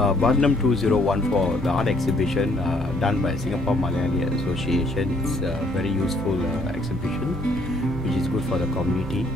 uh, Varnam 2014, the art exhibition uh, done by Singapore Malayalee Association. It's a very useful uh, exhibition, which is good for the community,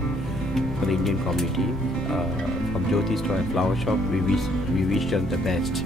for the Indian community. Uh, from Jothi Store flower shop, we wish we wish them the best.